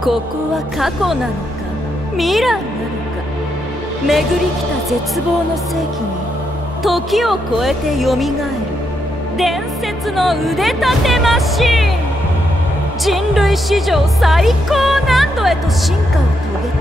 ここは過去なのか未来なのか巡り来た絶望の世紀に時を超えてよみがえる伝説の腕立てマシーン。人類史上最高難度へと進化を遂げた。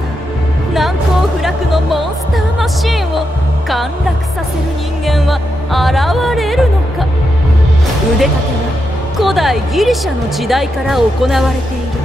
難攻不落のモンスターマシーンを陥落させる人間は現れるのか。腕立ては古代ギリシャの時代から行われている。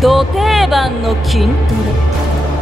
土定番の筋トレ。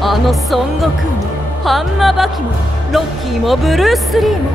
あの孫悟空もハンマバキもロッキーもブルース・リーも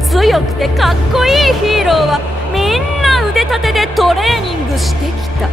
強くてかっこいいヒーローはみんな腕立てでトレーニングしてきた。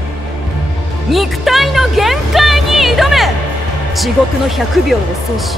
肉体の限界に挑め！地獄の100秒を制し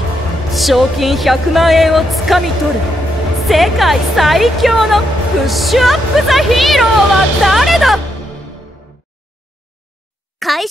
賞金100万円をつかみ取る。世界最強のプッシュアップ・ザ・ヒーロー！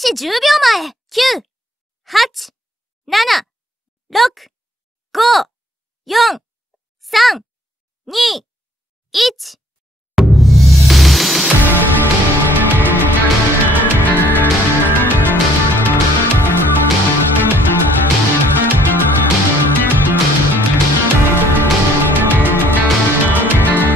始10秒前 !9、8、7、6、5、4、3、2、1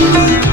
you.